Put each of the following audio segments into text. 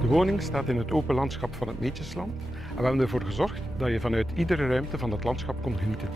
De woning staat in het open landschap van het Meetjesland en we hebben ervoor gezorgd dat je vanuit iedere ruimte van dat landschap kon genieten.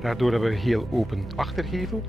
Daardoor hebben we een heel open achtergevel,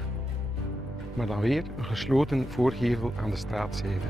maar dan weer een gesloten voorgevel aan de straatzijde.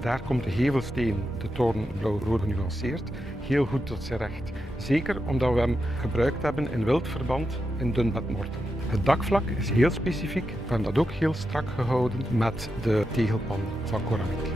Daar komt de gevelsteen, de toren blauw-rood genuanceerd, heel goed tot zijn recht. Zeker omdat we hem gebruikt hebben in wildverband in Dunbedmorten. Het dakvlak is heel specifiek, we hebben dat ook heel strak gehouden met de tegelpan van Coramic.